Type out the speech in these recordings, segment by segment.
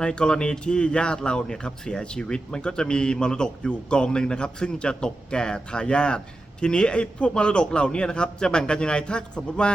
ในกรณีที่ญาติเราเนี่ยครับเสียชีวิตมันก็จะมีมรดกอยู่กองหนึ่งนะครับ ซึ่งจะตกแก่ทายาททีนี้ไอ้พวกมรดกเหล่านี้นะครับจะแบ่งกันยังไงถ้าสมมุติว่า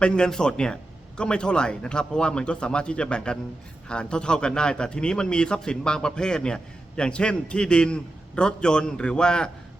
เป็นเงินสดเนี่ยก็ไม่เท่าไหร่นะครับ เพราะว่ามันก็สามารถที่จะแบ่งกันหารเท่า ๆกันได้ แต่ทีนี้มันมีทรัพย์สินบางประเภทเนี่ยอย่างเช่น ที่ดินรถยนต์ หรือว่า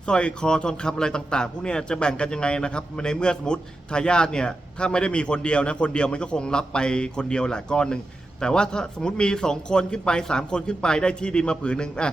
สร้อยคอทองคำอะไรต่างๆพวกเนี้ยจะแบ่งกันยังไงนะครับในเมื่อสมมติทายาทเนี่ยถ้าไม่ได้มีคนเดียวนะคนเดียวมันก็คงรับไปคนเดียวแหละก้อนหนึ่ง แต่ว่าถ้าสมมติมี 2 คนขึ้นไป 3 คนขึ้นไปได้ที่ดินมาผืนหนึ่งอะ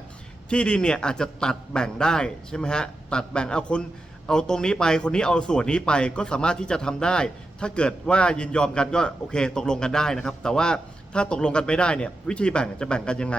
ที่ดินเนี่ยอาจจะตัดแบ่งได้ใช่ไหมฮะตัดแบ่งเอาคนเอาตรงนี้ไปคนนี้เอาส่วนนี้ไปก็สามารถที่จะทำได้ ถ้าเกิดว่ายินยอมกันก็โอเค ตกลงกันได้นะครับ แต่ว่าถ้าตกลงกันไม่ได้เนี่ยวิธีแบ่งจะแบ่งกันยังไง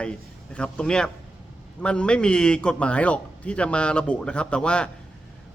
นะครับ ตรงเนี้ยมันไม่มีกฎหมายหรอกที่จะมาระบุนะครับ แต่ว่า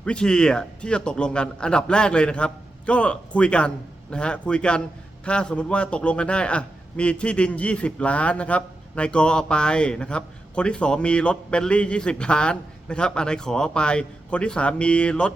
วิธีที่จะตกลงกันอันดับแรกเลยนะครับ ก็คุยกันนะฮะคุยกันถ้าสมมุติว่าตกลงกันได้อะ มีที่ดิน 20 ล้านนะครับนายกอเอาไปนะครับ คนที่2มีรถเบนลี่ 20 ล้านนะครับอะนายขอเอาไป คนที่3มีรถ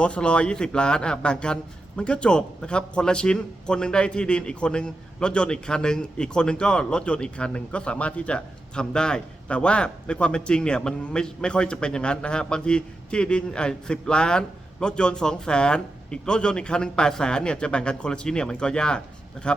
รถสลอย 20 ล้านอะแบ่งกันมันก็จบนะครับ คนละชิ้นคนหนึงได้ที่ดินอีกคนหนึงรถยนต์อีกคันหนึ่งอีกคนหนึงก็รถยนต์อีกคันหนึ่งก็สามารถที่จะทำได้ แต่ว่าในความเป็นจริงเนี่ยมันไม่ไม่ค่อยจะเป็นอย่างนั้นนะฮะบางทีที่ดินไอ้สิบล้าน รถยนต์2 0 0 0 0 0อีกรถยนต์อีกคันหนึ่ง8 0 0 0 0เนี่ยจะแบ่งกันคนละชิ้นเนี่ยมันก็ยากนะครับ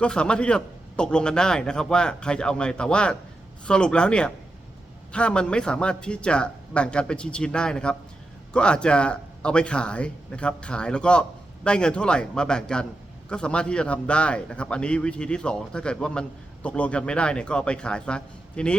ก็สามารถที่จะ ตกลงกันได้นะครับว่าใครจะเอาไง แต่ว่าสรุปแล้วเนี่ยถ้ามันไม่สามารถที่จะแบ่งกันเป็นชิ้นๆได้นะครับ ก็อาจจะเอาไปขายนะครับ ขายแล้วก็ได้เงินเท่าไหร่มาแบ่งกัน ก็สามารถที่จะทำได้นะครับ อันนี้วิธีที่สองถ้าเกิดว่ามันตกลงกันไม่ได้เนี่ยก็เอาไปขายซะทีนี้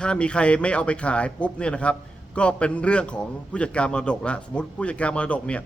ถ้ามีใครไม่เอาไปขายปุ๊บเนี่ยนะครับ ก็เป็นเรื่องของผู้จัดการมรดกแล้วสมมติผู้จัดการมรดกเนี่ย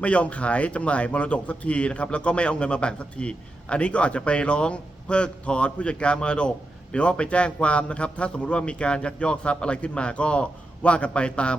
ไม่ยอมขายจำหน่ายมรดกสักทีนะครับแล้วก็ไม่เอาเงินมาแบ่งสักที อันนี้ก็อาจจะไปร้องเพิกถอนผู้จัดการมรดก หรือว่าไปแจ้งความนะครับ ถ้าสมมุติว่ามีการยักยอกทรัพย์อะไรขึ้นมา ก็ว่ากันไปตาม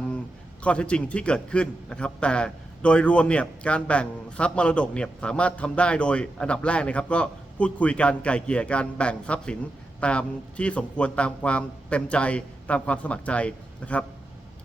ข้อเท็จจริงที่เกิดขึ้นนะครับ แต่โดยรวมเนี่ยการแบ่งทรัพย์มรดกเนี่ยสามารถทำได้โดยอันดับแรกนะครับ ก็พูดคุยกันไก่เกลี่ยการแบ่งทรัพย์สินตามที่สมควรตามความเต็มใจตามความสมัครใจนะครับ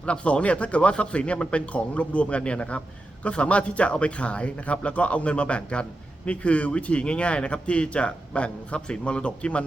อันดับสองเนี่ยถ้าเกิดว่าทรัพย์สินเนี่ยมันเป็นของรวมๆกันเนี่ยนะครับ ก็สามารถที่จะเอาไปขายนะครับ แล้วก็เอาเงินมาแบ่งกัน นี่คือวิธีง่าย ๆนะครับ ที่จะแบ่งทรัพย์สินมรดกที่มัน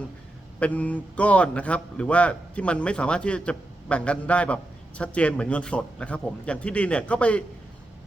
เป็นก้อนนะครับ หรือว่าที่มันไม่สามารถที่จะแบ่งกันได้แบบชัดเจนเหมือนเงินสดนะครับ ผมอย่างที่ดินเนี่ยก็ไป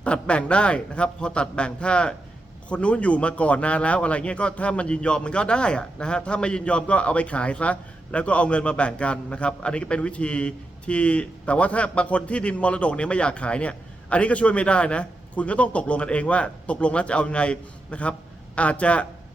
ตัดแบ่งได้นะครับ พอตัดแบ่งถ้าคนนู้นอยู่มาก่อนนานแล้วอะไรเงี้ยก็ถ้ามันยินยอมมันก็ได้อะนะฮะถ้าไม่ยินยอมก็เอาไปขายซะแล้วก็เอาเงินมาแบ่งกันนะครับ อันนี้ก็เป็นวิธีที่แต่ว่าถ้าบางคนที่ดินมรดกเนี่ยไม่อยากขายเนี่ย อันนี้ก็ช่วยไม่ได้นะ คุณก็ต้องตกลงกันเองว่าตกลงแล้วจะเอายังไงนะครับ อาจจะ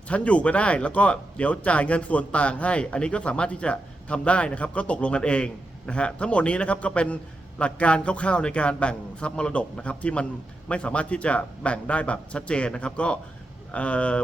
ฉันอยู่ก็ได้ แล้วก็เดี๋ยวจ่ายเงินส่วนต่างให้ อันนี้ก็สามารถที่จะทำได้นะครับ ก็ตกลงกันเองนะฮะทั้งหมดนี้นะครับก็เป็นหลักการคร่าวๆในการแบ่งทรัพย์มรดกนะครับ ที่มันไม่สามารถที่จะแบ่งได้แบบชัดเจนนะครับ ก็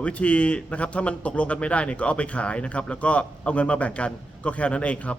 วิธีนะครับถ้ามันตกลงกันไม่ได้เนี่ยก็เอาไปขายนะครับ แล้วก็เอาเงินมาแบ่งกันก็แค่นั้นเองครับ